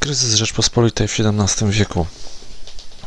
Kryzys Rzeczpospolitej w XVII wieku.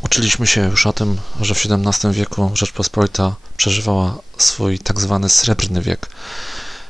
Uczyliśmy się już o tym, że w XVII wieku Rzeczpospolita przeżywała swój tak zwany srebrny wiek.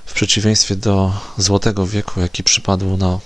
W przeciwieństwie do złotego wieku, jaki przypadł na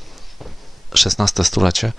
XVI stulecie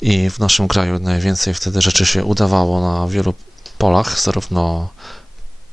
i w naszym kraju najwięcej wtedy rzeczy się udawało na wielu polach, zarówno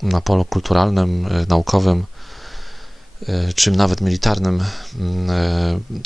na polu kulturalnym, naukowym, y, czy nawet militarnym, y,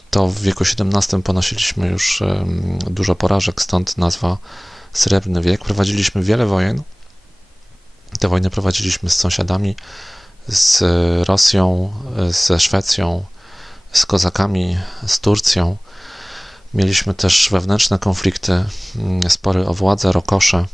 to w wieku XVII ponosiliśmy już dużo porażek, stąd nazwa Srebrny wiek. Prowadziliśmy wiele wojen. Te wojny prowadziliśmy z sąsiadami, z Rosją, ze Szwecją, z Kozakami, z Turcją. Mieliśmy też wewnętrzne konflikty, mm, spory o władzę, rokosze.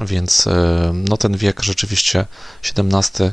Więc e, no, ten wiek rzeczywiście XVII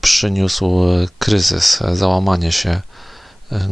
przyniósł kryzys, załamanie się e,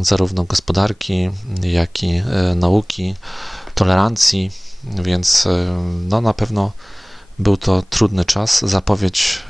zarówno gospodarki, jak i e, nauki, tolerancji, więc no, na pewno był to trudny czas, zapowiedź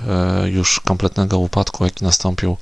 już kompletnego upadku, jaki nastąpił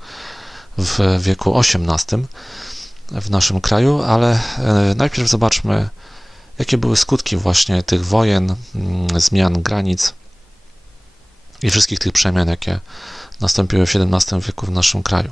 w wieku XVIII w naszym kraju, ale najpierw zobaczmy, jakie były skutki właśnie tych wojen, mm, zmian granic i wszystkich tych przemian, jakie nastąpiły w XVII wieku w naszym kraju.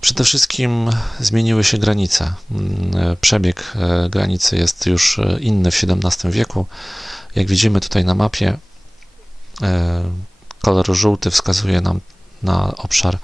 Przede wszystkim zmieniły się granice. Mm, przebieg e, granicy jest już e, inny w XVII wieku. Jak widzimy tutaj na mapie, e, kolor żółty wskazuje nam na obszar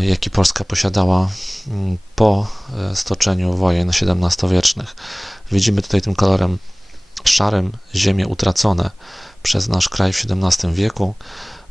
jaki Polska posiadała mm, po stoczeniu wojen XVII-wiecznych. Widzimy tutaj tym kolorem szarym ziemie utracone przez nasz kraj w XVII wieku.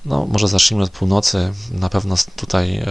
No, może zacznijmy od północy. Na pewno tutaj e,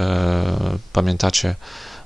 pamiętacie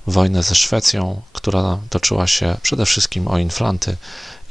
wojnę ze Szwecją, która toczyła się przede wszystkim o inflanty,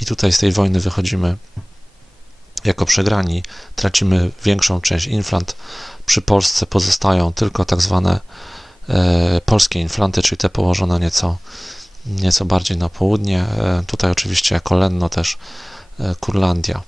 i tutaj z tej wojny wychodzimy jako przegrani. Tracimy większą część inflant, przy Polsce pozostają tylko tak zwane e, polskie inflanty, czyli te położone nieco, nieco bardziej na południe. E, tutaj oczywiście jako Lenno też e, Kurlandia.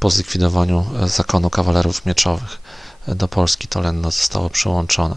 Po zlikwidowaniu zakonu kawalerów mieczowych do Polski to Lenno zostało przyłączone.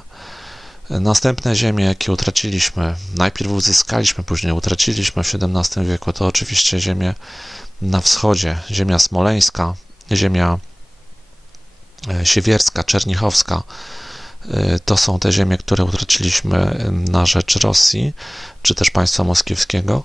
Następne ziemie, jakie utraciliśmy, najpierw uzyskaliśmy, później utraciliśmy w XVII wieku, to oczywiście ziemie na wschodzie, ziemia smoleńska, ziemia E, siewierska, Czernichowska, e, to są te ziemie, które utraciliśmy na rzecz Rosji, czy też państwa moskiewskiego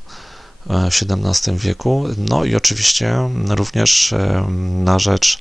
e, w XVII wieku. No i oczywiście również na rzecz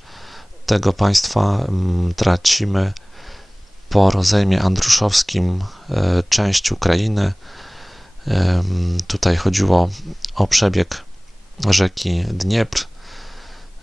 tego państwa tracimy po rozejmie andruszowskim część Ukrainy. Tutaj chodziło o przebieg rzeki Dniepr,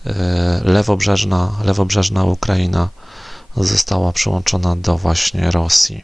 E, lewobrzeżna, lewobrzeżna Ukraina została przyłączona do właśnie Rosji.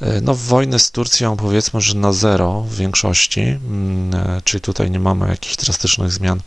E, no, wojny z Turcją powiedzmy, że na zero w większości, mm, e, czyli tutaj nie mamy jakichś drastycznych zmian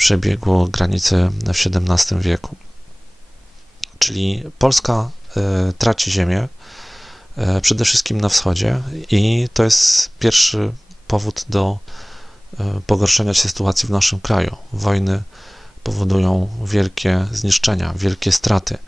w przebiegu granicy w XVII wieku. Czyli Polska traci ziemię, przede wszystkim na wschodzie, i to jest pierwszy powód do pogorszenia się sytuacji w naszym kraju. Wojny powodują wielkie zniszczenia, wielkie straty.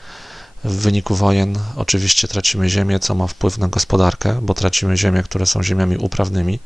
W wyniku wojen oczywiście tracimy ziemię, co ma wpływ na gospodarkę, bo tracimy ziemię, które są ziemiami uprawnymi,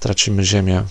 tracimy ziemię,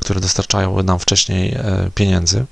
które dostarczają nam wcześniej e, pieniędzy.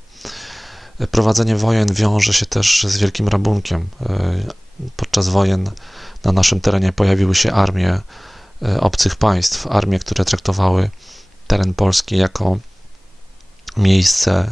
Prowadzenie wojen wiąże się też z wielkim rabunkiem. E, podczas wojen na naszym terenie pojawiły się armie e, obcych państw, armie, które traktowały teren Polski jako miejsce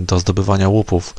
do zdobywania łupów,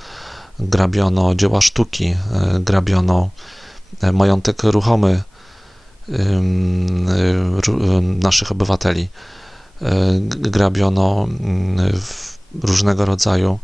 grabiono dzieła sztuki, grabiono majątek ruchomy naszych obywateli, grabiono różnego rodzaju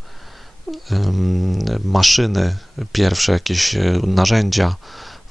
maszyny, pierwsze jakieś narzędzia,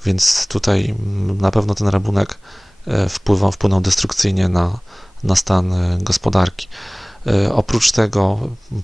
więc tutaj na pewno ten rabunek wpływał, wpłynął destrukcyjnie na, na stan gospodarki. E, oprócz tego,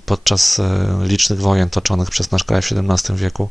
podczas e, licznych wojen toczonych przez nasz kraj w XVII wieku,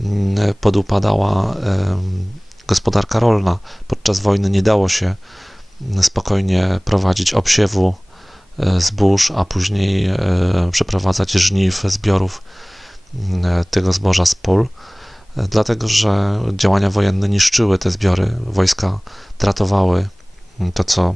mm, podupadała gospodarka rolna. Podczas wojny nie dało się spokojnie prowadzić obsiewu e, zbóż, a później przeprowadzać żniw, zbiorów mm, tego zboża z pól, dlatego że działania wojenne niszczyły te zbiory, wojska tratowały to, co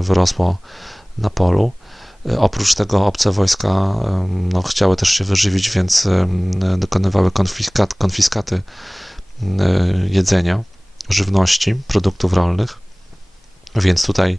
wyrosło na polu. Oprócz tego obce wojska no, chciały też się wyżywić, więc dokonywały konfiskat, konfiskaty jedzenia, żywności, produktów rolnych. Więc tutaj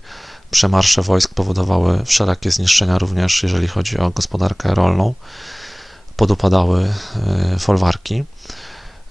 przemarsze wojsk powodowały wszelakie zniszczenia, również jeżeli chodzi o gospodarkę rolną. Podupadały folwarki.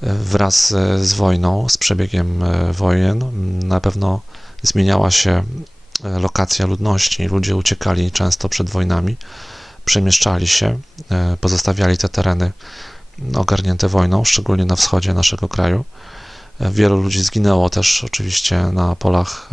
Wraz z wojną, z przebiegiem wojen, na pewno zmieniała się E, lokacja ludności. Ludzie uciekali często przed wojnami, przemieszczali się, e, pozostawiali te tereny ogarnięte wojną, szczególnie na wschodzie naszego kraju. E, wielu ludzi zginęło też oczywiście na polach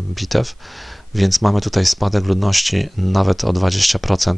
bitew, więc mamy tutaj spadek ludności nawet o 20%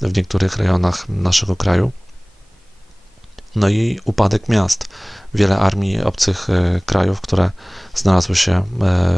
w niektórych rejonach naszego kraju. No i upadek miast. Wiele armii obcych krajów, które znalazły się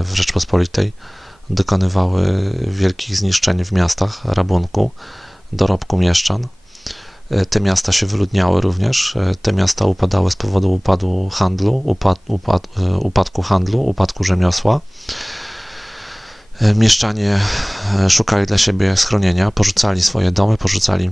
w Rzeczpospolitej, dokonywały wielkich zniszczeń w miastach, rabunku, dorobku mieszczan. E, te miasta się wyludniały również. E, te miasta upadały z powodu upadu handlu, upad, upad, e, upadku handlu, upadku rzemiosła. Mieszczanie szukali dla siebie schronienia, porzucali swoje domy, porzucali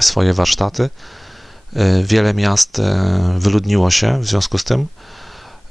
swoje warsztaty. Wiele miast wyludniło się w związku z tym.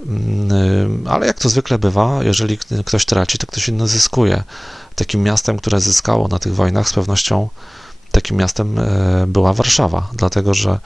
Mm, ale jak to zwykle bywa, jeżeli ktoś traci, to ktoś inny zyskuje. Takim miastem, które zyskało na tych wojnach, z pewnością takim miastem e, była Warszawa, dlatego że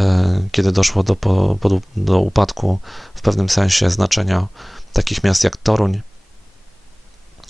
e, kiedy doszło do, do upadku w pewnym sensie znaczenia takich miast jak Toruń,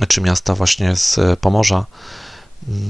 czy miasta właśnie z Pomorza,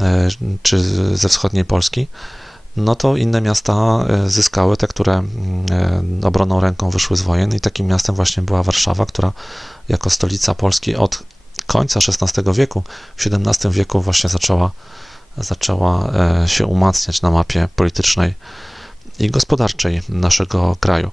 e, czy ze wschodniej Polski, no to inne miasta zyskały, te, które obronną ręką wyszły z wojen i takim miastem właśnie była Warszawa, która jako stolica Polski od końca XVI wieku, w XVII wieku właśnie zaczęła, zaczęła e, się umacniać na mapie politycznej i gospodarczej naszego kraju.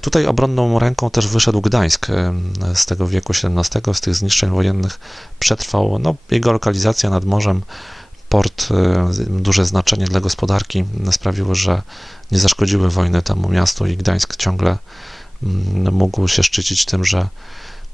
Tutaj obronną ręką też wyszedł Gdańsk z tego wieku XVII, z tych zniszczeń wojennych przetrwał, no, jego lokalizacja nad morzem port, duże znaczenie dla gospodarki sprawiły, że nie zaszkodziły wojny temu miastu i Gdańsk ciągle mm, mógł się szczycić tym, że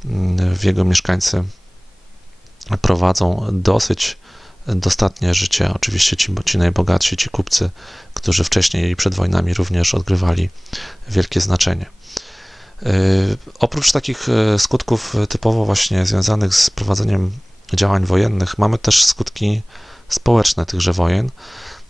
mm, w jego mieszkańcy prowadzą dosyć dostatnie życie. Oczywiście ci, ci najbogatsi, ci kupcy, którzy wcześniej i przed wojnami również odgrywali wielkie znaczenie. Y, oprócz takich y, skutków typowo właśnie związanych z prowadzeniem działań wojennych, mamy też skutki społeczne tychże wojen,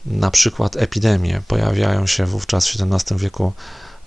na przykład epidemie. Pojawiają się wówczas w XVII wieku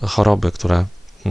choroby, które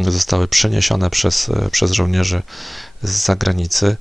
zostały przeniesione przez, przez żołnierzy z zagranicy.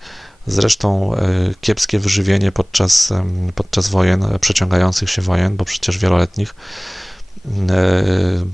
Zresztą e, kiepskie wyżywienie podczas, podczas wojen, przeciągających się wojen, bo przecież wieloletnich, e,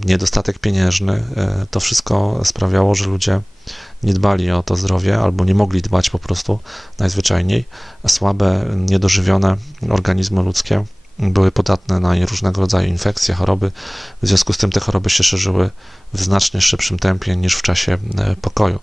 niedostatek pieniężny, e, to wszystko sprawiało, że ludzie nie dbali o to zdrowie albo nie mogli dbać po prostu najzwyczajniej. Słabe, niedożywione organizmy ludzkie były podatne na różnego rodzaju infekcje, choroby. W związku z tym te choroby się szerzyły w znacznie szybszym tempie niż w czasie e, pokoju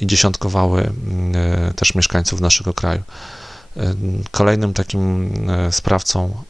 i dziesiątkowały e, też mieszkańców naszego kraju. E, kolejnym takim sprawcą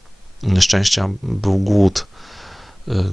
nieszczęścia był głód.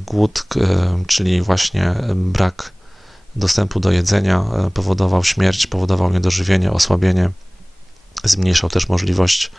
Głód, czyli właśnie brak dostępu do jedzenia, powodował śmierć, powodował niedożywienie, osłabienie, zmniejszał też możliwość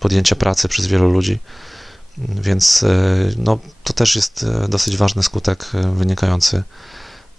podjęcia pracy przez wielu ludzi. Więc e, no, to też jest dosyć ważny skutek wynikający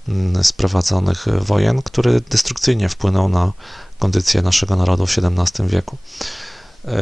mm, z prowadzonych wojen, który destrukcyjnie wpłynął na kondycję naszego narodu w XVII wieku.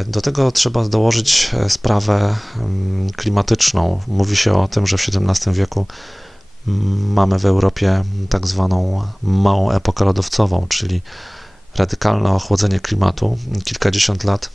Do tego trzeba dołożyć sprawę mm, klimatyczną. Mówi się o tym, że w XVII wieku mamy w Europie tak zwaną małą epokę lodowcową, czyli radykalne ochłodzenie klimatu, kilkadziesiąt lat,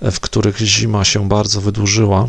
w których zima się bardzo wydłużyła e,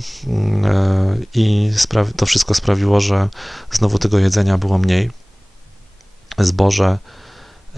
i to wszystko sprawiło, że znowu tego jedzenia było mniej. Zboże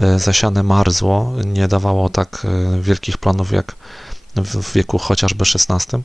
e, zasiane marzło, nie dawało tak e, wielkich planów jak w wieku chociażby XVI.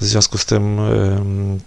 W związku z tym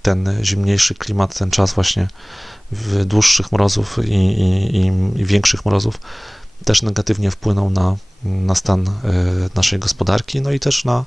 ten zimniejszy klimat, ten czas właśnie dłuższych mrozów i, i, i większych mrozów też negatywnie wpłynął na, na stan naszej gospodarki, no i też na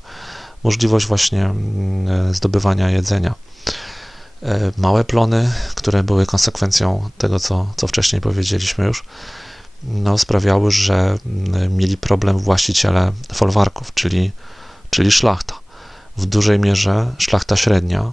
możliwość właśnie mm, zdobywania jedzenia. E, małe plony, które były konsekwencją tego, co, co wcześniej powiedzieliśmy już, no, sprawiały, że mm, mieli problem właściciele folwarków, czyli, czyli szlachta. W dużej mierze szlachta średnia,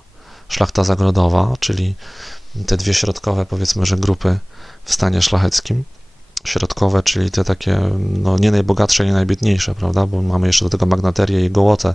szlachta zagrodowa, czyli te dwie środkowe, powiedzmy, że grupy w stanie szlacheckim. Środkowe, czyli te takie, no nie najbogatsze, nie najbiedniejsze, prawda, bo mamy jeszcze do tego magnaterię i gołotę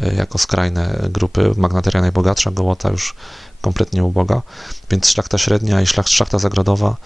y, jako skrajne grupy. Magnateria najbogatsza, gołota już kompletnie uboga, więc szlachta średnia i szlachta zagrodowa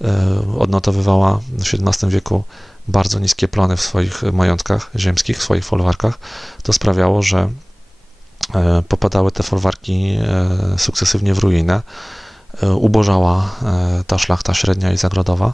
y, odnotowywała w XVII wieku bardzo niskie plony w swoich majątkach ziemskich, w swoich folwarkach. To sprawiało, że y, popadały te folwarki sukcesywnie w ruinę. Ubożała ta szlachta średnia i zagrodowa.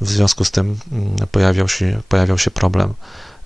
W związku z tym mm, pojawiał się, pojawiał się problem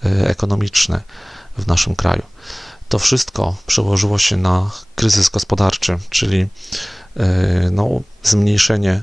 e, ekonomiczny w naszym kraju. To wszystko przełożyło się na kryzys gospodarczy, czyli no, zmniejszenie,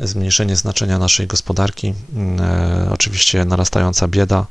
zmniejszenie znaczenia naszej gospodarki, mm, oczywiście narastająca bieda,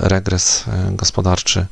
regres gospodarczy,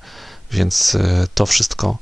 więc to wszystko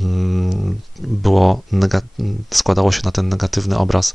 Mm, było, składało się na ten negatywny obraz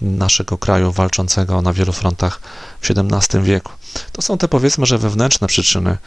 naszego kraju walczącego na wielu frontach w XVII wieku. To są te powiedzmy, że wewnętrzne przyczyny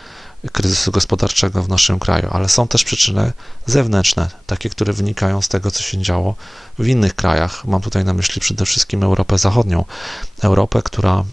kryzysu gospodarczego w naszym kraju, ale są też przyczyny zewnętrzne, takie, które wynikają z tego, co się działo w innych krajach. Mam tutaj na myśli przede wszystkim Europę Zachodnią. Europę, która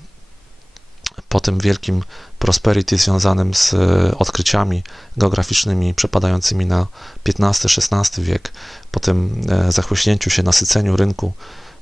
po tym wielkim prosperity związanym z e, odkryciami geograficznymi przepadającymi na XV-XVI wiek, po tym e, zachłyśnięciu się, nasyceniu rynku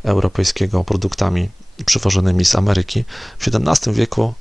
europejskiego produktami przywożonymi z Ameryki, w XVII wieku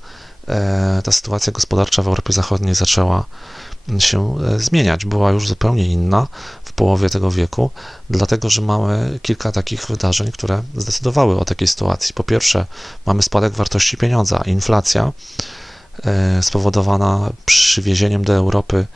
e, ta sytuacja gospodarcza w Europie Zachodniej zaczęła się zmieniać. Była już zupełnie inna w połowie tego wieku, dlatego że mamy kilka takich wydarzeń, które zdecydowały o takiej sytuacji. Po pierwsze, mamy spadek wartości pieniądza, inflacja e, spowodowana przywiezieniem do Europy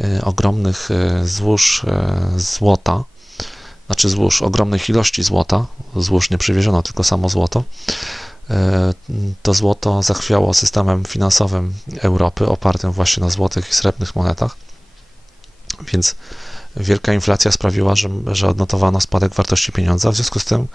e, ogromnych e, złóż złota, znaczy złóż ogromnych ilości złota, złóż nie przywieziono, tylko samo złoto, E, to złoto zachwiało systemem finansowym Europy, opartym właśnie na złotych i srebrnych monetach. Więc wielka inflacja sprawiła, że, że odnotowano spadek wartości pieniądza. W związku z tym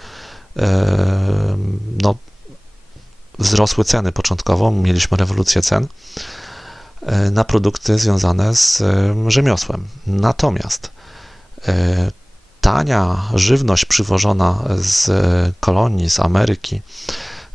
e, no, wzrosły ceny początkowo, mieliśmy rewolucję cen e, na produkty związane z rzemiosłem. Natomiast tania żywność przywożona z kolonii, z Ameryki,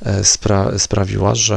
E, spra sprawiła, że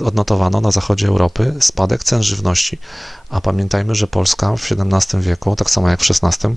e, odnotowano na zachodzie Europy spadek cen żywności. A pamiętajmy, że Polska w XVII wieku, tak samo jak w XVI,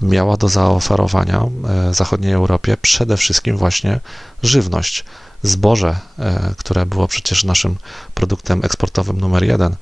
miała do zaoferowania e, zachodniej Europie przede wszystkim właśnie żywność, zboże, które było przecież naszym produktem eksportowym numer jeden.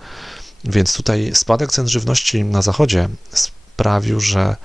Więc tutaj spadek cen żywności na zachodzie sprawił, że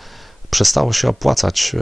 przestało się opłacać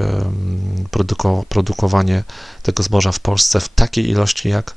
produko, produkowanie tego zboża w Polsce w takiej ilości, jak,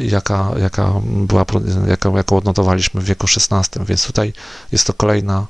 jaka, jaka była, jaką, jaką odnotowaliśmy w wieku XVI. Więc tutaj jest to kolejna,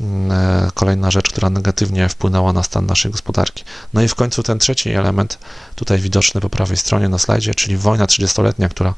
mm, e, kolejna rzecz, która negatywnie wpłynęła na stan naszej gospodarki. No i w końcu ten trzeci element, tutaj widoczny po prawej stronie na slajdzie, czyli wojna 30-letnia, która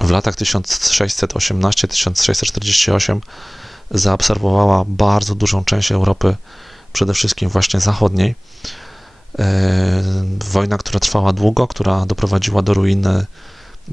w latach 1618-1648 zaabsorbowała bardzo dużą część Europy, przede wszystkim właśnie zachodniej. E, wojna, która trwała długo, która doprowadziła do ruiny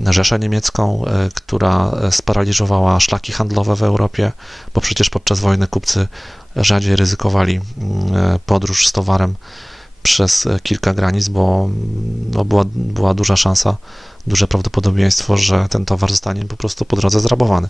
Rzeszę Niemiecką, e, która sparaliżowała szlaki handlowe w Europie, bo przecież podczas wojny kupcy rzadziej ryzykowali mm, e, podróż z towarem przez kilka granic, bo no, była, była duża szansa duże prawdopodobieństwo, że ten towar zostanie po prostu po drodze zrabowany.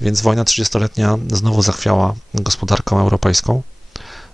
Więc wojna 30-letnia znowu zachwiała gospodarką europejską,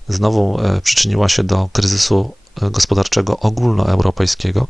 znowu e, przyczyniła się do kryzysu e, gospodarczego ogólnoeuropejskiego,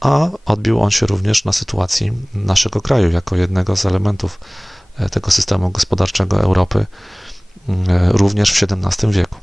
a odbił on się również na sytuacji naszego kraju jako jednego z elementów e, tego systemu gospodarczego Europy również w XVII wieku.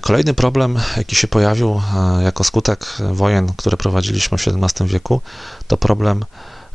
Kolejny problem, jaki się pojawił e, jako skutek wojen, które prowadziliśmy w XVII wieku, to problem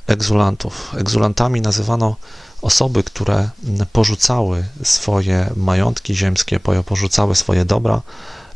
egzulantów. Egzulantami nazywano osoby, które porzucały swoje majątki ziemskie, porzucały swoje dobra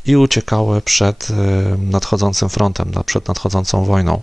i uciekały przed e, nadchodzącym frontem, przed nadchodzącą wojną,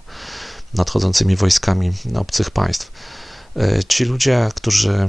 nadchodzącymi wojskami obcych państw. E, ci ludzie, którzy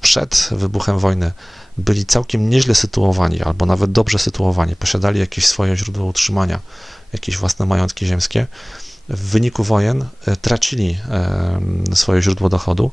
przed wybuchem wojny byli całkiem nieźle sytuowani, albo nawet dobrze sytuowani, posiadali jakieś swoje źródło utrzymania, jakieś własne majątki ziemskie, w wyniku wojen tracili swoje źródło dochodu,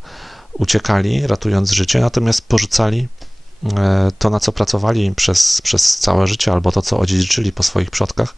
uciekali, ratując życie, natomiast porzucali to, na co pracowali przez, przez całe życie, albo to, co odziedziczyli po swoich przodkach.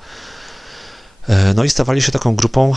No i stawali się taką grupą,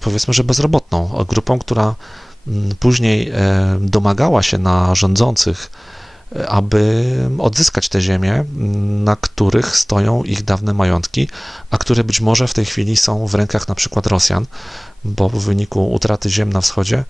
powiedzmy, że bezrobotną, grupą, która później domagała się na rządzących, aby odzyskać te ziemie, na których stoją ich dawne majątki, a które być może w tej chwili są w rękach na przykład Rosjan, bo w wyniku utraty ziem na wschodzie,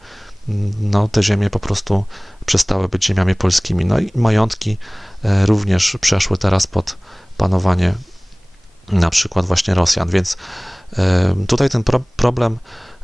no, te ziemie po prostu przestały być ziemiami polskimi. No i majątki e, również przeszły teraz pod panowanie na przykład właśnie Rosjan, więc e, tutaj ten pro problem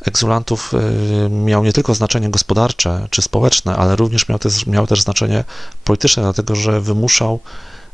egzulantów y, miał nie tylko znaczenie gospodarcze czy społeczne, ale również miał też, miał też znaczenie polityczne, dlatego że wymuszał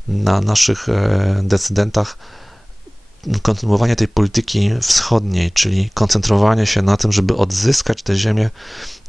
na naszych e, decydentach kontynuowanie tej polityki wschodniej, czyli koncentrowanie się na tym, żeby odzyskać te ziemię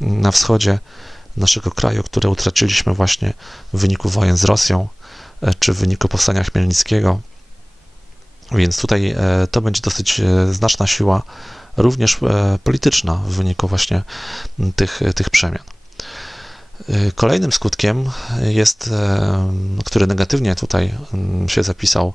na wschodzie naszego kraju, które utraciliśmy właśnie w wyniku wojen z Rosją e, czy w wyniku powstania Chmielnickiego. Więc tutaj e, to będzie dosyć znaczna siła również e, polityczna w wyniku właśnie tych, tych przemian. E, kolejnym skutkiem jest, e, który negatywnie tutaj się zapisał,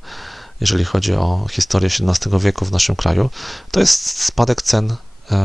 jeżeli chodzi o historię XVII wieku w naszym kraju, to jest spadek cen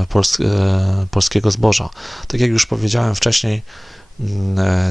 pols polskiego zboża. Tak jak już powiedziałem wcześniej,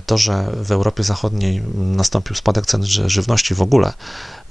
to, że w Europie Zachodniej nastąpił spadek cen żywności w ogóle,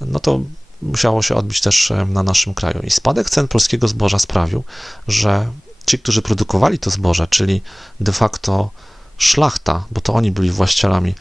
no to musiało się odbić też na naszym kraju. I spadek cen polskiego zboża sprawił, że ci, którzy produkowali to zboże, czyli de facto szlachta, bo to oni byli właścicielami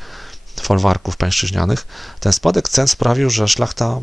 folwarków pańszczyźnianych, ten spadek cen sprawił, że szlachta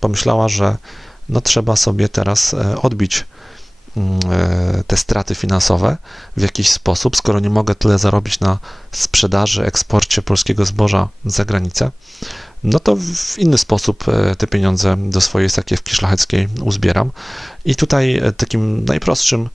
pomyślała, że no trzeba sobie teraz e, odbić e, te straty finansowe w jakiś sposób, skoro nie mogę tyle zarobić na sprzedaży, eksporcie polskiego zboża za granicę, no to w inny sposób e, te pieniądze do swojej sakiewki szlacheckiej uzbieram. I tutaj e, takim najprostszym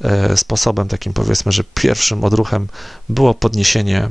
e, sposobem, takim powiedzmy, że pierwszym odruchem było podniesienie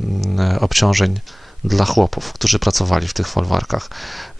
obciążeń dla chłopów, którzy pracowali w tych folwarkach.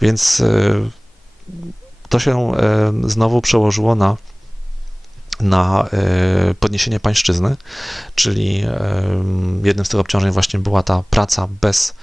Więc to się znowu przełożyło na na podniesienie pańszczyzny, czyli jednym z tych obciążeń właśnie była ta praca bez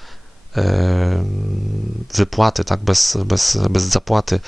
wypłaty, tak, bez, bez, bez zapłaty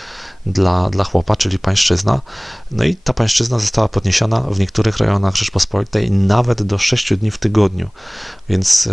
dla, dla chłopa, czyli pańszczyzna. No i ta pańszczyzna została podniesiona w niektórych rejonach Rzeczpospolitej nawet do 6 dni w tygodniu. Więc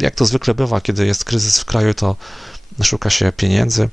jak to zwykle bywa, kiedy jest kryzys w kraju, to szuka się pieniędzy,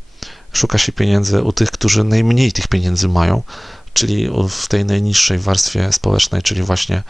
szuka się pieniędzy u tych, którzy najmniej tych pieniędzy mają, czyli w tej najniższej warstwie społecznej, czyli właśnie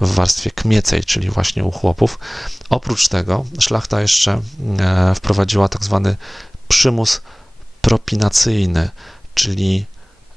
w warstwie kmiecej, czyli właśnie u chłopów. Oprócz tego szlachta jeszcze e, wprowadziła tak zwany przymus propinacyjny, czyli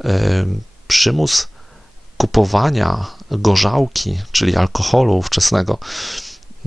e, przymus kupowania gorzałki, czyli alkoholu ówczesnego,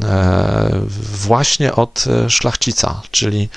e, właśnie od szlachcica, czyli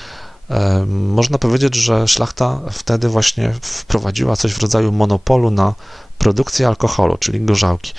można powiedzieć, że szlachta wtedy właśnie wprowadziła coś w rodzaju monopolu na produkcję alkoholu, czyli gorzałki.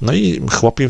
No i chłopi,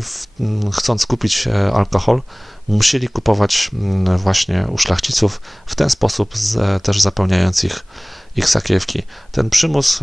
chcąc kupić e, alkohol, musieli kupować właśnie u szlachciców, w ten sposób też zapełniając ich, ich sakiewki. Ten przymus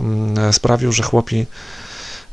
sprawił, że chłopi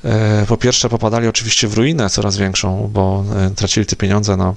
e, po pierwsze popadali oczywiście w ruinę coraz większą, bo e, tracili te pieniądze na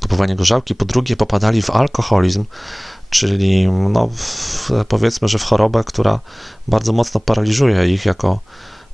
kupowanie gorzałki, po drugie popadali w alkoholizm, czyli no, w, powiedzmy, że w chorobę, która bardzo mocno paraliżuje ich jako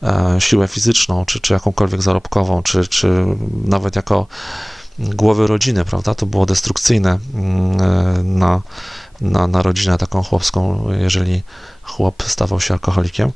e, siłę fizyczną, czy, czy jakąkolwiek zarobkową, czy, czy nawet jako głowy rodziny, prawda? To było destrukcyjne mm, e, na, na, na rodzinę taką chłopską, jeżeli chłop stawał się alkoholikiem.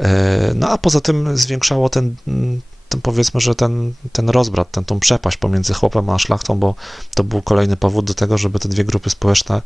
E, no a poza tym zwiększało ten ten powiedzmy, że ten, ten rozbrat, ten, tą przepaść pomiędzy chłopem a szlachtą, bo to był kolejny powód do tego, żeby te dwie grupy społeczne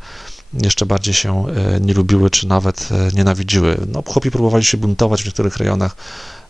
jeszcze bardziej się e, nie lubiły, czy nawet e, nienawidziły. No, chłopi próbowali się buntować w niektórych rejonach,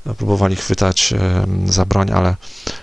e, próbowali chwytać za broń, ale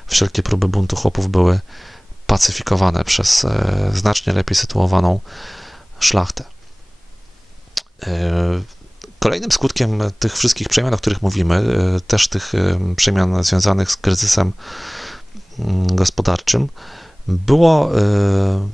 wszelkie próby buntu chłopów były pacyfikowane przez znacznie lepiej sytuowaną szlachtę. Kolejnym skutkiem tych wszystkich przemian, o których mówimy, e, też tych e, przemian związanych z kryzysem mm, gospodarczym, było e,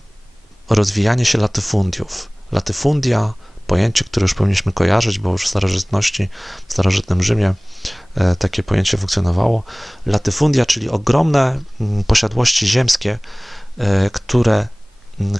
rozwijanie się latyfundiów. Latyfundia pojęcie, które już powinniśmy kojarzyć, bo już w starożytności, w starożytnym Rzymie takie pojęcie funkcjonowało. Latyfundia, czyli ogromne mm, posiadłości ziemskie, które mm,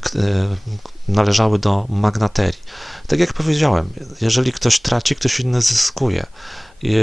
należały do magnaterii. Tak jak powiedziałem, jeżeli ktoś traci, ktoś inny zyskuje.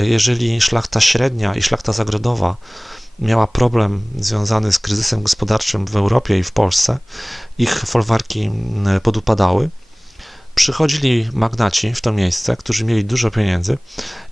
Jeżeli szlachta średnia i szlachta zagrodowa miała problem związany z kryzysem gospodarczym w Europie i w Polsce, ich folwarki podupadały, przychodzili magnaci w to miejsce, którzy mieli dużo pieniędzy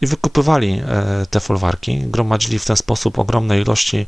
i wykupywali e, te folwarki, gromadzili w ten sposób ogromne ilości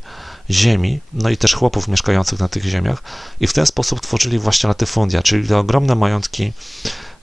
ziemi, no i też chłopów mieszkających na tych ziemiach i w ten sposób tworzyli właśnie latyfundia, czyli te ogromne majątki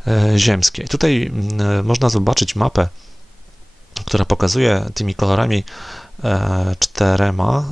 e, ziemskie. Tutaj mm, można zobaczyć mapę, która pokazuje tymi kolorami e, czterema,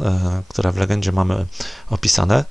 które w legendzie mamy opisane,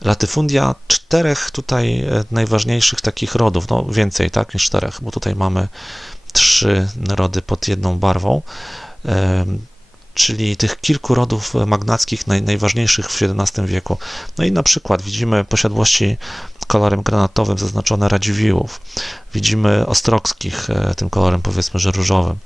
latyfundia czterech tutaj e, najważniejszych takich rodów, no więcej, tak, niż czterech, bo tutaj mamy trzy rody pod jedną barwą, czyli tych kilku rodów magnackich naj, najważniejszych w XVII wieku. No i na przykład widzimy posiadłości kolorem granatowym zaznaczone Radziwiłłów, widzimy Ostrockich e, tym kolorem powiedzmy, że różowym,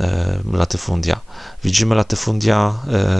e, latyfundia. Widzimy latyfundia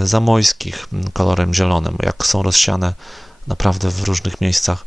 zamojskich kolorem zielonym, jak są rozsiane naprawdę w różnych miejscach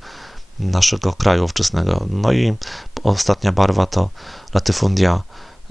naszego kraju ówczesnego. No i ostatnia barwa to latyfundia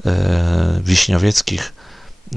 e, wiśniowieckich,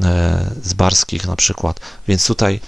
e, zbarskich na przykład. Więc tutaj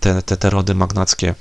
te, te, te rody magnackie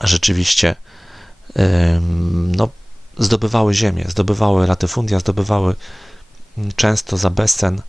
rzeczywiście e, no, zdobywały ziemię, zdobywały latyfundia, zdobywały często za bezcen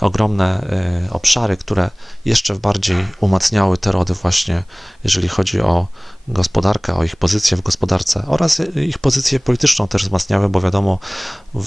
ogromne y, obszary, które jeszcze bardziej umacniały te rody właśnie, jeżeli chodzi o gospodarkę, o ich pozycję w gospodarce oraz ich pozycję polityczną też wzmacniały, bo wiadomo,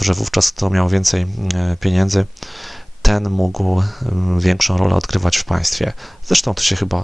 że wówczas kto miał więcej y, pieniędzy, ten mógł y, większą rolę odgrywać w państwie. Zresztą to się chyba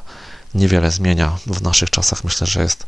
niewiele zmienia w naszych czasach. Myślę, że jest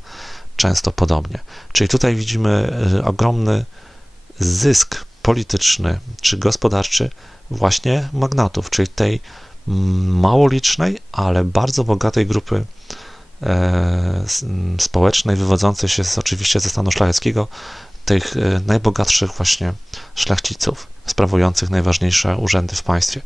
często podobnie. Czyli tutaj widzimy ogromny zysk polityczny czy gospodarczy właśnie magnatów, czyli tej mało licznej, ale bardzo bogatej grupy e, społecznej, wywodzącej się z, oczywiście ze stanu szlacheckiego, tych e, najbogatszych właśnie szlachciców sprawujących najważniejsze urzędy w państwie.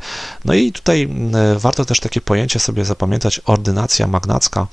No i tutaj warto też takie pojęcie sobie zapamiętać, ordynacja magnacka.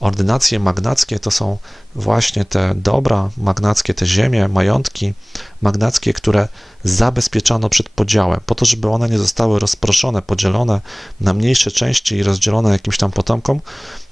Ordynacje magnackie to są właśnie te dobra magnackie, te ziemie, majątki magnackie, które zabezpieczano przed podziałem, po to, żeby one nie zostały rozproszone, podzielone na mniejsze części i rozdzielone jakimś tam potomkom,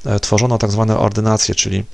e, tworzono tak zwane ordynacje, czyli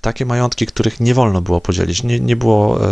takie majątki, których nie wolno było podzielić. Nie, nie było e,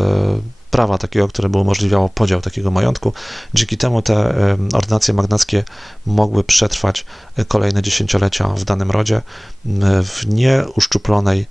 prawa takiego, które by umożliwiało podział takiego majątku. Dzięki temu te e, ordynacje magnackie mogły przetrwać e, kolejne dziesięciolecia w danym rodzie w nieuszczuplonej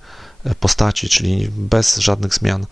postaci, czyli bez żadnych zmian.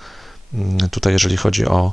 Tutaj, jeżeli chodzi o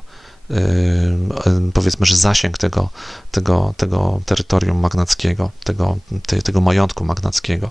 powiedzmy, że zasięg tego, tego, tego terytorium magnackiego, tego, te, tego majątku magnackiego.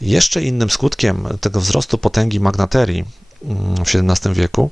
Jeszcze innym skutkiem tego wzrostu potęgi magnaterii mm, w XVII wieku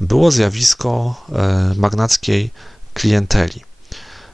było zjawisko e, magnackiej klienteli.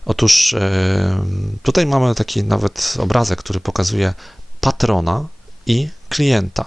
Otóż e, tutaj mamy taki nawet obrazek, który pokazuje patrona i klienta.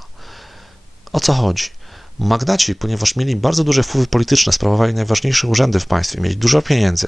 O co chodzi? Magnaci, ponieważ mieli bardzo duże wpływy polityczne, sprawowali najważniejsze urzędy w państwie, mieli dużo pieniędzy,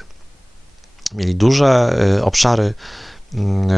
mieli duże e, obszary, mm,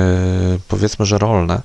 powiedzmy, że rolne,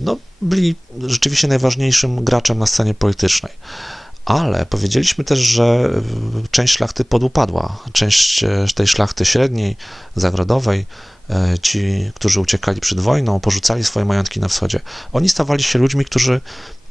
no, byli rzeczywiście najważniejszym graczem na scenie politycznej. Ale powiedzieliśmy też, że część szlachty podupadła. Część e, tej szlachty średniej, zagrodowej, e, ci, którzy uciekali przed wojną, porzucali swoje majątki na wschodzie. Oni stawali się ludźmi, którzy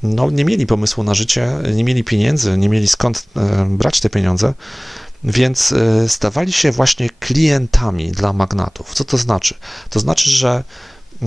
no, nie mieli pomysłu na życie, nie mieli pieniędzy, nie mieli skąd brać te pieniądze, więc stawali się właśnie klientami dla magnatów. Co to znaczy? To znaczy, że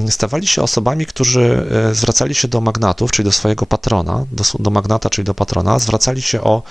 stawali się osobami, którzy e, zwracali się do magnatów, czyli do swojego patrona, do, do magnata, czyli do patrona, zwracali się o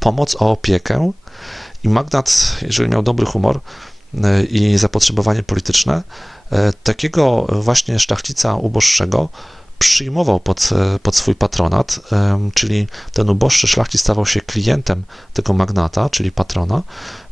pomoc, o opiekę. I magnat, jeżeli miał dobry humor e, i zapotrzebowanie polityczne, e, takiego właśnie szlachcica uboższego przyjmował pod, pod swój patronat, czyli ten uboższy szlachcic stawał się klientem tego magnata, czyli patrona.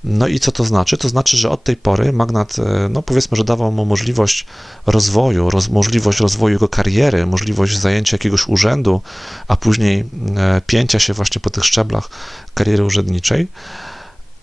No i co to znaczy? To znaczy, że od tej pory magnat, e, no powiedzmy, że dawał mu możliwość rozwoju, roz, możliwość rozwoju jego kariery, możliwość zajęcia jakiegoś urzędu, a później e, pięcia się właśnie po tych szczeblach kariery urzędniczej,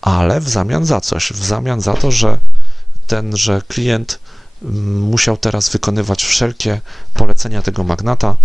ale w zamian za coś, w zamian za to, że tenże klient musiał teraz wykonywać wszelkie polecenia tego magnata,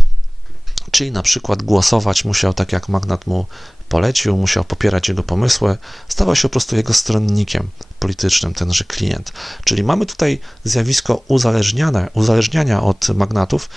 czyli na przykład głosować musiał tak, jak magnat mu polecił, musiał popierać jego pomysły, stawał się po prostu jego stronnikiem politycznym, tenże klient. Czyli mamy tutaj zjawisko uzależniania, uzależniania od magnatów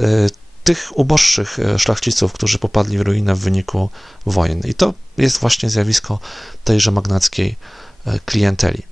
y, tych uboższych y, szlachciców, którzy popadli w ruinę w wyniku wojen. I to jest właśnie zjawisko tejże magnackiej y, klienteli.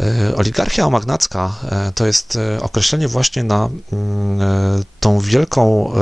E, oligarchia magnacka e, to jest e, określenie właśnie na mm, tą wielką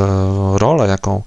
rolę, jaką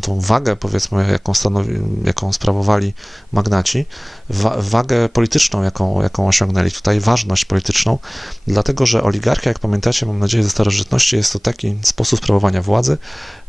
tą wagę, powiedzmy, jaką, stanowi, jaką sprawowali magnaci, wa wagę polityczną, jaką, jaką osiągnęli tutaj, ważność polityczną, dlatego że oligarchia, jak pamiętacie, mam nadzieję, ze starożytności, jest to taki sposób sprawowania władzy,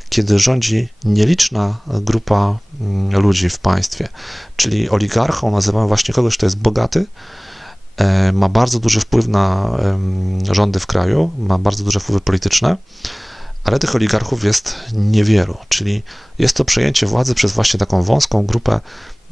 kiedy rządzi nieliczna grupa mm, ludzi w państwie. Czyli oligarchą nazywamy właśnie kogoś, kto jest bogaty, ma bardzo duży wpływ na rządy w kraju, ma bardzo duże wpływy polityczne, ale tych oligarchów jest niewielu, czyli jest to przejęcie władzy przez właśnie taką wąską grupę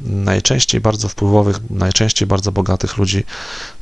najczęściej bardzo wpływowych, najczęściej bardzo bogatych ludzi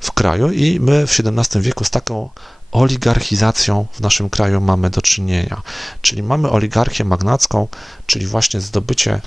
w kraju i my w XVII wieku z taką oligarchizacją w naszym kraju mamy do czynienia. Czyli mamy oligarchię magnacką, czyli właśnie zdobycie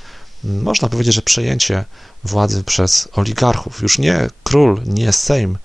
można powiedzieć, że przejęcie władzy przez oligarchów. Już nie król, nie Sejm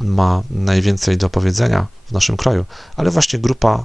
ma najwięcej do powiedzenia w naszym kraju, ale właśnie grupa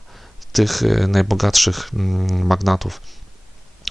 tych y, najbogatszych mm, magnatów.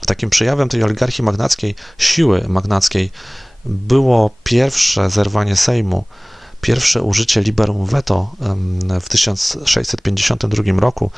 Takim przejawem tej oligarchii magnackiej, siły magnackiej było pierwsze zerwanie Sejmu, pierwsze użycie liberum veto w 1652 roku.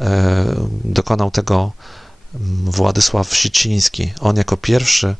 E, dokonał tego Władysław Siciński. On jako pierwszy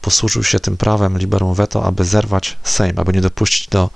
posłużył się tym prawem liberum veto, aby zerwać Sejm, aby nie dopuścić do,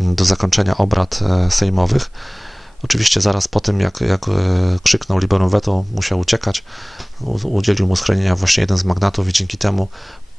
do zakończenia obrad e, sejmowych. Oczywiście zaraz po tym, jak, jak e, krzyknął liberum veto, musiał uciekać. Udzielił mu schronienia właśnie jeden z magnatów i dzięki temu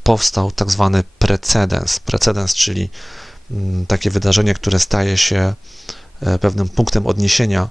powstał tak zwany precedens. Precedens, czyli mm, takie wydarzenie, które staje się e, pewnym punktem odniesienia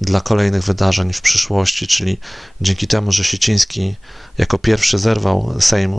dla kolejnych wydarzeń w przyszłości, czyli dzięki temu, że Siciński jako pierwszy zerwał Sejm,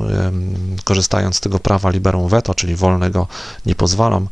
korzystając z tego prawa liberum veto, czyli wolnego nie pozwalam,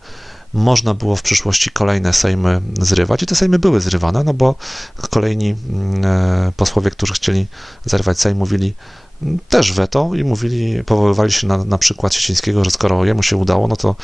można było w przyszłości kolejne sejmy zrywać i te sejmy były zrywane, no bo kolejni mm, e, posłowie, którzy chcieli zerwać sejm, mówili też weto i mówili, powoływali się na, na przykład Sicińskiego, że skoro jemu się udało, no to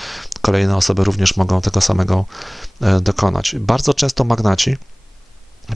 kolejne osoby również mogą tego samego e, dokonać. Bardzo często magnaci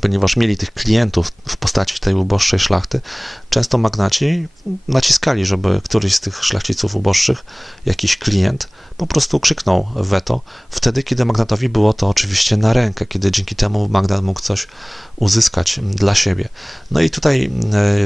ponieważ mieli tych klientów w postaci tej uboższej szlachty, często magnaci naciskali, żeby któryś z tych szlachciców uboższych, jakiś klient, po prostu krzyknął weto, wtedy, kiedy magnatowi było to oczywiście na rękę, kiedy dzięki temu magnat mógł coś uzyskać dla siebie. No i tutaj e,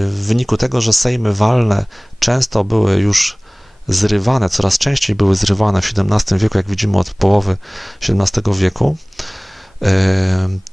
w wyniku tego, że sejmy walne często były już zrywane, coraz częściej były zrywane w XVII wieku, jak widzimy od połowy XVII wieku,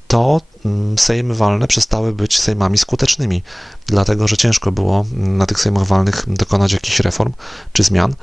to mm, sejmy walne przestały być sejmami skutecznymi, dlatego że ciężko było na tych sejmach walnych dokonać jakichś reform czy zmian,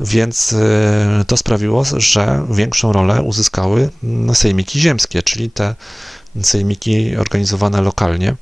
więc e, to sprawiło, że większą rolę uzyskały mm, sejmiki ziemskie, czyli te sejmiki organizowane lokalnie.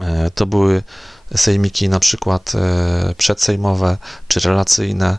E, to były sejmiki na przykład e, przedsejmowe, czy relacyjne,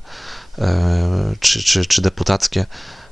czy, czy, czy deputackie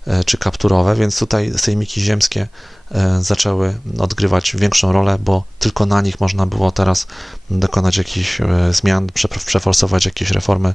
E, czy kapturowe, więc tutaj sejmiki ziemskie e, zaczęły odgrywać większą rolę, bo tylko na nich można było teraz dokonać jakichś e, zmian, przeforsować jakieś reformy,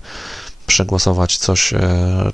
przegłosować coś,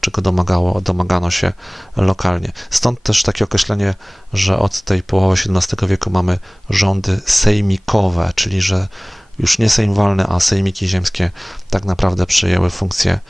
czego domagało, domagano się lokalnie. Stąd też takie określenie, że od tej połowy XVII wieku mamy rządy sejmikowe, czyli że już nie sejm walny, a sejmiki ziemskie tak naprawdę przyjęły funkcję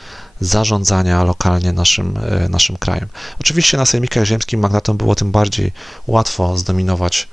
zarządzania lokalnie naszym, e, naszym krajem. Oczywiście na sejmikach ziemskim magnatom było tym bardziej łatwo zdominować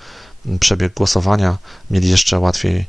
przebieg głosowania, mieli jeszcze łatwiej,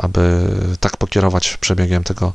aby tak pokierować przebiegiem tego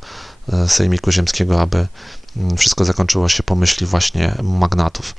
e, sejmiku ziemskiego, aby wszystko zakończyło się po myśli właśnie magnatów.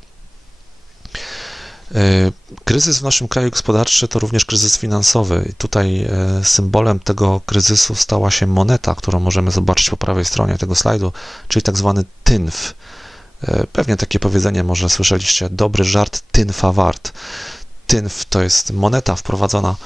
Kryzys w naszym kraju gospodarczy to również kryzys finansowy. I tutaj symbolem tego kryzysu stała się moneta, którą możemy zobaczyć po prawej stronie tego slajdu, czyli tak zwany tynf. Pewnie takie powiedzenie może słyszeliście, dobry żart tynfa wart. Tynf to jest moneta wprowadzona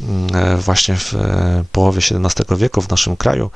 mm, właśnie w połowie XVII wieku w naszym kraju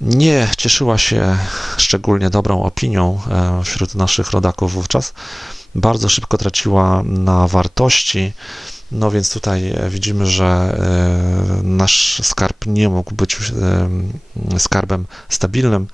nie cieszyła się szczególnie dobrą opinią e, wśród naszych rodaków wówczas. Bardzo szybko traciła na wartości. No więc tutaj e, widzimy, że e, nasz skarb nie mógł być skarbem stabilnym.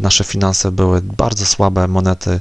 Nasze finanse były bardzo słabe, monety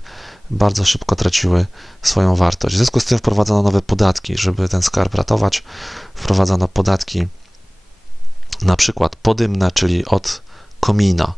bardzo szybko traciły swoją wartość. W związku z tym wprowadzono nowe podatki, żeby ten skarb ratować. Wprowadzono podatki na przykład podymne, czyli od komina.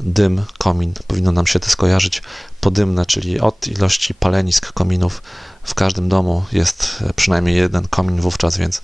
Dym, komin, powinno nam się to skojarzyć. Podymne, czyli od ilości palenisk kominów w każdym domu jest przynajmniej jeden komin wówczas, więc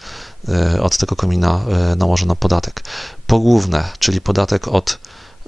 e, od tego komina e, nałożono podatek. Pogłówne, czyli podatek od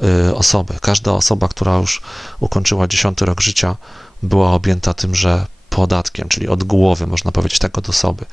e, osoby. Każda osoba, która już ukończyła 10 rok życia, była objęta tymże podatkiem, czyli od głowy, można powiedzieć, tak od osoby.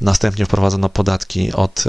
Następnie wprowadzono podatki od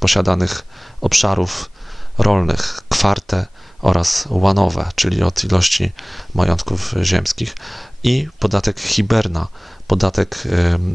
posiadanych obszarów rolnych, kwarte oraz łanowe, czyli od ilości majątków ziemskich i podatek hiberna, podatek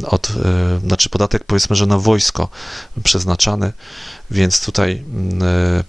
od, znaczy podatek powiedzmy, że na wojsko przeznaczany, więc tutaj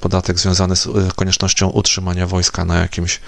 podatek związany z koniecznością utrzymania wojska na jakimś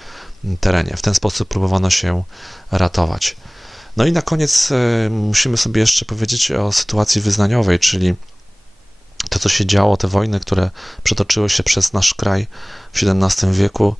terenie. W ten sposób próbowano się ratować. No i na koniec musimy sobie jeszcze powiedzieć o sytuacji wyznaniowej, czyli to, co się działo, te wojny, które przetoczyły się przez nasz kraj w XVII wieku,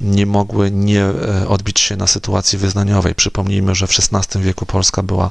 nie mogły nie e, odbić się na sytuacji wyznaniowej. Przypomnijmy, że w XVI wieku Polska była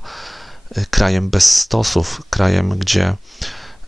e, krajem bez stosów, krajem, gdzie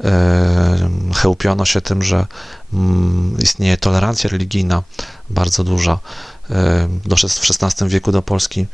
e, chełpiono się tym, że mm, istnieje tolerancja religijna bardzo duża. Doszedł w XVI wieku do Polski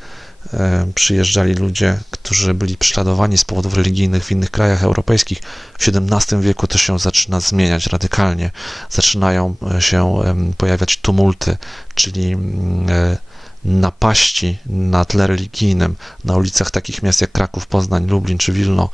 przyjeżdżali ludzie, którzy byli prześladowani z powodów religijnych w innych krajach europejskich. W XVII wieku to się zaczyna zmieniać radykalnie. Zaczynają e, się pojawiać tumulty, czyli mm, e, napaści na tle religijnym. Na ulicach takich miast jak Kraków, Poznań, Lublin czy Wilno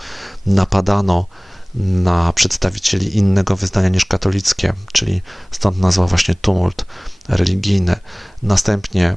napadano na przedstawicieli innego wyznania niż katolickie, czyli stąd nazwa właśnie tumult religijny. Następnie e,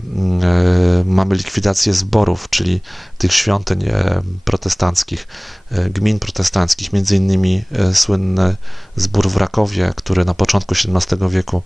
mamy likwidację zborów, czyli tych świątyń e, protestanckich, e, gmin protestanckich, między innymi słynny zbór w Rakowie, który na początku XVII wieku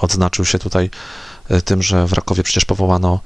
odznaczył się tutaj tym, że w Rakowie przecież powołano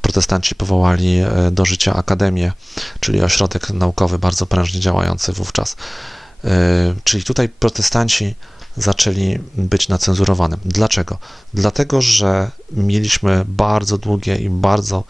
protestanci powołali do życia akademię, czyli ośrodek naukowy bardzo prężnie działający wówczas. Czyli tutaj protestanci zaczęli być nacenzurowanym. Dlaczego? Dlatego, że mieliśmy bardzo długie i bardzo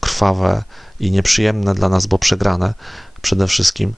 krwawe i nieprzyjemne dla nas, bo przegrane przede wszystkim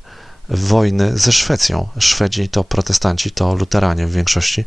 wojny ze Szwecją. Szwedzi to protestanci, to luteranie w większości,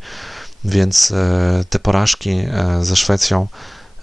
więc e, te porażki e, ze Szwecją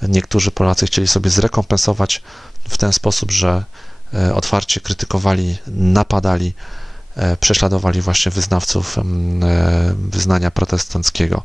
niektórzy Polacy chcieli sobie zrekompensować w ten sposób, że e, otwarcie krytykowali, napadali E, prześladowali właśnie wyznawców e, wyznania protestanckiego.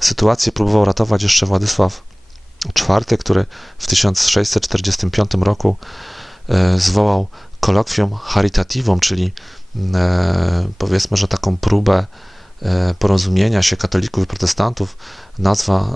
Sytuację próbował ratować jeszcze Władysław IV, który w 1645 roku zwołał kolokwium charitativum, czyli powiedzmy, że taką próbę porozumienia się katolików i protestantów, nazwa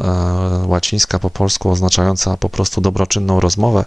łacińska po polsku oznaczająca po prostu dobroczynną rozmowę,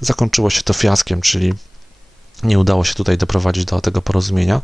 zakończyło się to fiaskiem, czyli nie udało się tutaj doprowadzić do tego porozumienia.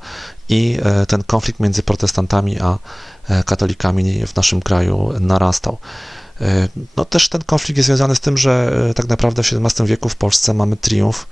I e, ten konflikt między protestantami a e, katolikami w naszym kraju narastał. E, no też ten konflikt jest związany z tym, że tak naprawdę w XVII wieku w Polsce mamy triumf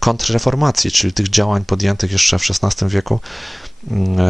kontrreformacji, czyli tych działań podjętych jeszcze w XVI wieku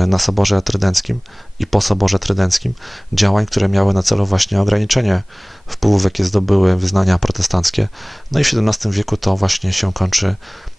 na Soborze Trydenckim i po Soborze Trydenckim, działań, które miały na celu właśnie ograniczenie wpływów, jakie zdobyły wyznania protestanckie. No i w XVII wieku to właśnie się kończy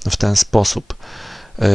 w ten sposób. E,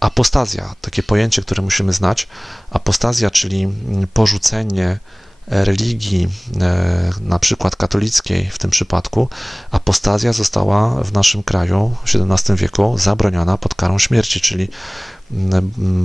apostazja, takie pojęcie, które musimy znać. Apostazja, czyli porzucenie religii, e, na przykład katolickiej w tym przypadku, apostazja została w naszym kraju w XVII wieku zabroniona pod karą śmierci, czyli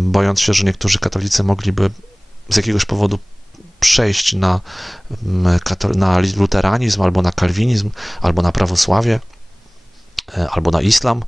bojąc się, że niektórzy katolicy mogliby z jakiegoś powodu przejść na, na luteranizm albo na kalwinizm, albo na prawosławie, albo na islam,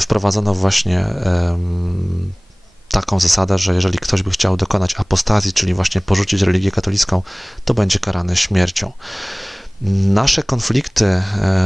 wprowadzono właśnie taką zasadę, że jeżeli ktoś by chciał dokonać apostazji, czyli właśnie porzucić religię katolicką, to będzie karany śmiercią. Nasze konflikty e,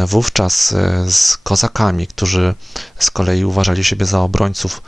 wówczas e, z kozakami, którzy z kolei uważali siebie za obrońców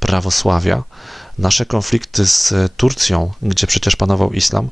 prawosławia, nasze konflikty z Turcją, gdzie przecież panował islam,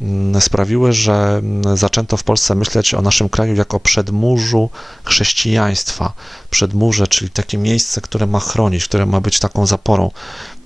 mm, sprawiły, że mm, zaczęto w Polsce myśleć o naszym kraju jako przedmurzu chrześcijaństwa. Przedmurze, czyli takie miejsce, które ma chronić, które ma być taką zaporą,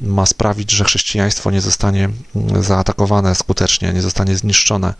ma sprawić, że chrześcijaństwo nie zostanie mm, zaatakowane skutecznie, nie zostanie zniszczone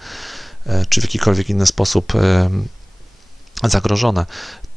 czy w jakikolwiek inny sposób e, zagrożone,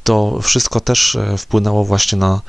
to wszystko też e, wpłynęło właśnie na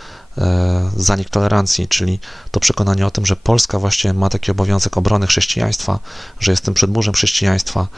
zanik tolerancji, czyli to przekonanie o tym, że Polska właśnie ma taki obowiązek obrony chrześcijaństwa, że jest tym przedmurzem chrześcijaństwa,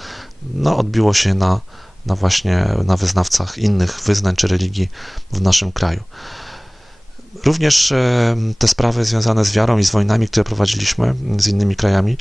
no odbiło się na, na właśnie na wyznawcach innych wyznań czy religii w naszym kraju. Również te sprawy związane z wiarą i z wojnami, które prowadziliśmy z innymi krajami,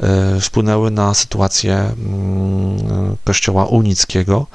E, wpłynęły na sytuację mm, kościoła unickiego,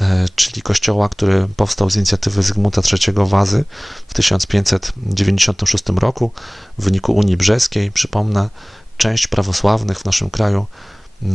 e, czyli kościoła, który powstał z inicjatywy Zygmunta III Wazy w 1596 roku w wyniku Unii Brzeskiej. Przypomnę, część prawosławnych w naszym kraju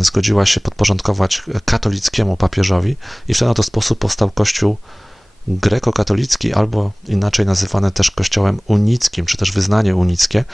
zgodziła się podporządkować katolickiemu papieżowi i w ten oto sposób powstał kościół grekokatolicki, albo inaczej nazywany też kościołem unickim, czy też wyznanie unickie,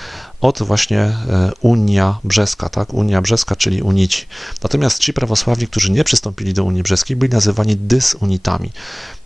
od właśnie e, Unia Brzeska, tak? Unia Brzeska, czyli unici. Natomiast ci prawosławni, którzy nie przystąpili do Unii Brzeskiej, byli nazywani dysunitami.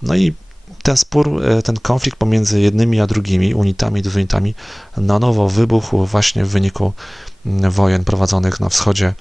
No i ten spór, e, ten konflikt pomiędzy jednymi a drugimi, unitami i dysunitami, na nowo wybuchł właśnie w wyniku mm, wojen prowadzonych na wschodzie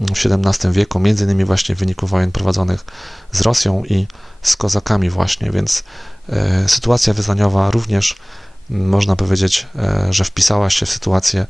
w XVII wieku, między innymi właśnie w wyniku wojen prowadzonych z Rosją i z kozakami właśnie, więc e, sytuacja wyznaniowa również można powiedzieć, e, że wpisała się w sytuację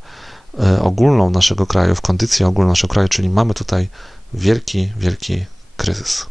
e, ogólną naszego kraju, w kondycję ogólną naszego kraju, czyli mamy tutaj wielki, wielki kryzys.